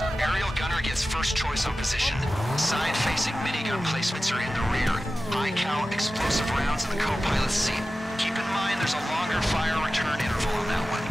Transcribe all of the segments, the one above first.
Aerial gunner gets first choice on position. Side-facing minigun placements are in the rear. High count explosive rounds in the co-pilot's seat. Keep in mind there's a longer fire return interval on that one.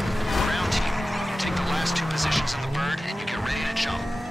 Ground team, take the last two positions in the bird and you get ready to jump.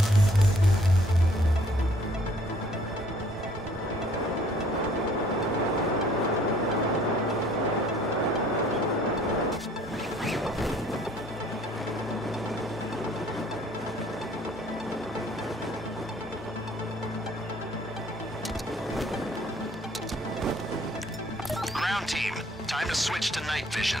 Switch to night vision.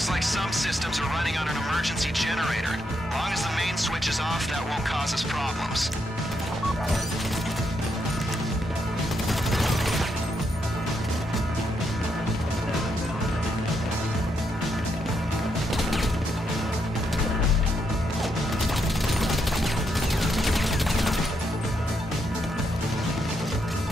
Looks like some systems are running on an emergency generator. Long as the main switch is off, that won't cause us problems.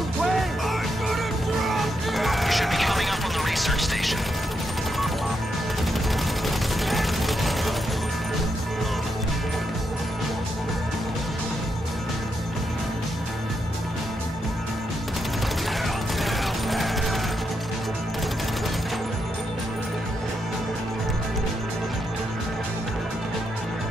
No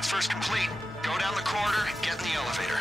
Transfer's complete. Go down the corridor, get in the elevator.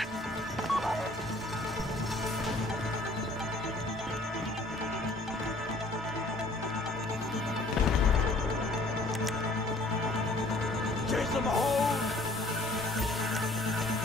Chase them home!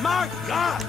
My God!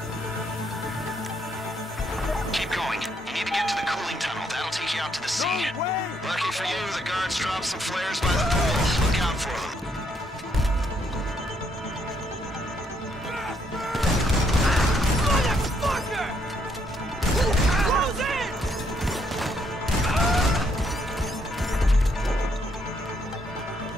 Keep going. You need to get to the cooling tunnel. That'll take you out to the sea. No! Lucky for you, the guards dropped some flares by the pool. Look out for them.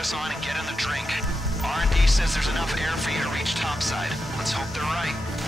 Apparatus on and get in the drink. R&D says there's enough air for you to reach topside. Let's hope they're right.